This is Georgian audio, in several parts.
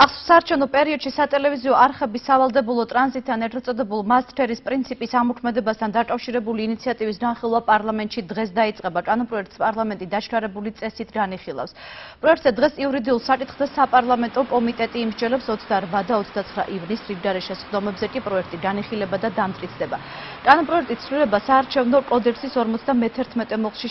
აღსარჩენო პერიოდში სატელევიზიო არხების სავალდებულო ტრანზიტთან ერთწოდებულ მასტფერის პრინციპის ამოქმედებასთან დაკავშირებული ინიციატივის განხილვა პარლამენტში დღეს დაიწყება. კანონ პროექტს პარლამენტი დაშქარებული წესით განიხილავს. პროექტზე დღეს იურიდიულ საკითხთა საპარლამენტო კომიტეტი იმსჯელებს 28 და 29 ივნის რიგდარეშე სხდომებზე კი პროექტი განიხილება და დამტკიცდება. კანონ პროექტის ცვლილება საარჩევნო კოდექსის 51 მოხში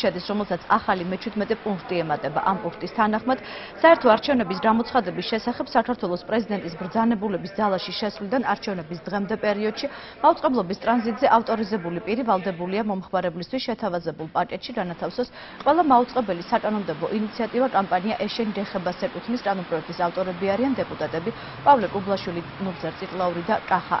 შედის, რომელსაც ახალი მე-17 პუნქტი ემატება. ამ პუნქტის თანახმად საერთო არჩევნების გამოცხადების შესახებ საქართველოს პრეზიდენტის ბრძანებულების ძალაში შესვლიდან არჩევნების დღემდე პერიოდში მაუწყებლობის ტრანზიტზე ავტორიზებული პირი ვალდებულია მომხმარებლისთვის შეთავაზებულ პაკეტში განათავსოს ყველა მაუწყებელი საკანონმდებლო ინიციატივა კამპანია ეშენ დეხებას ეკუთვნის კანონპროექტის ავტორები არიან დეპუტატები პავლე კუბლაშვილი, ნურძარ წიტლაური და კახა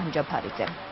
ანჯაფარიძე.